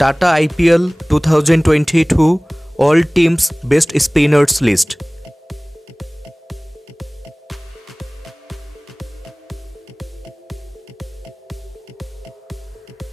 Tata IPL 2022 all teams best spinners list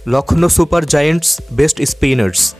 Lucknow super giants best spinners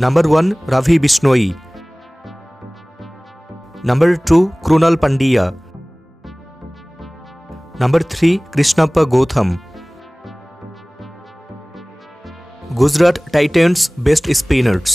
number one Ravi Bishnoi number two Krunal Pandya number three Krishnappa Gowtham Gujarat titans best spinners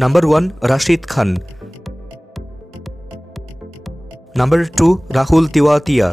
number one Rashid Khan number two Rahul Tewatia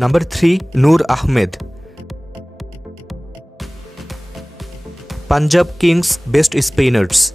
number three Noor Ahmad Punjab kings best spinners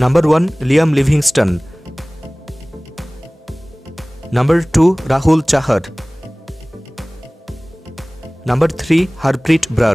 number one Liam Livingstone Number 2 Rahul Chahar. Number 3 Harpreet Brar.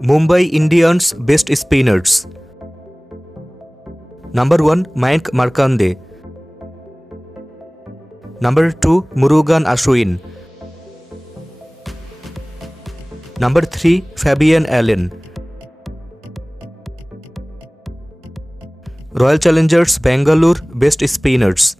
Mumbai Indians Best Spinners. Number 1 Mayank Markande. Number 2 Murugan Ashwin. Number 3 Fabian Allen. Royal challengers Bangalore best spinners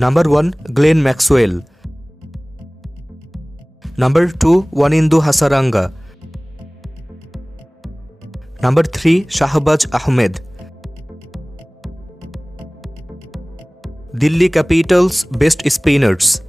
number one Glenn Maxwell number two one Wanindu Hasaranga number three Shahbaz Ahmed Delhi capitals best spinners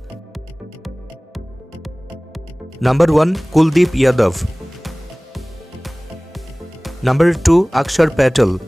number one Kuldeep Yadav Number 2 Akshar Patel.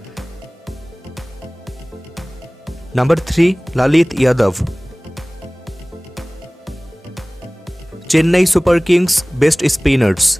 Number 3 Lalit Yadav. Chennai Super Kings Best Spinners.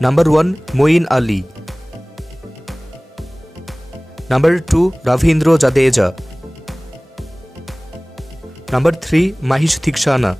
Number 1 Moeen Ali. Number 2 Ravindra Jadeja. Number 3 Mahish Thikshana.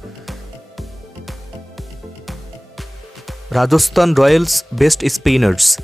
Rajasthan Royals Best Spinners.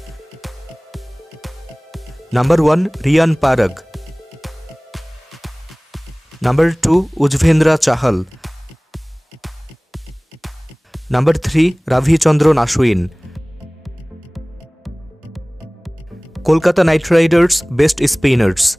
Number 1 Riyan Parag. Number 2 Ujvendra Chahal. Number 3 Ravi Chandran Ashwin. Kolkata Knight Riders Best Spinners.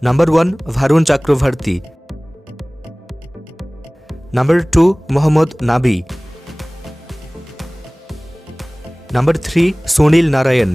Number 1 Varun Chakravarti. Number 2 Mohammad number three Sunil Narine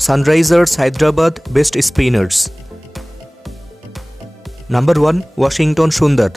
sunrisers Hyderabad best spinners number one Washington Sundar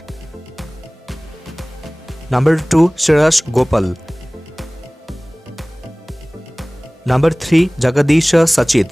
number two Shreyas Gopal number three Jagadeesha Suchith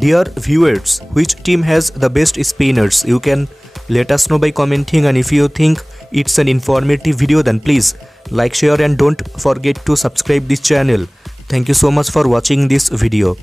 Dear viewers, which team has the best spinners? You can let us know by commenting and if you think it's an informative video then please like share and don't forget to subscribe this channel. Thank you so much for watching this video.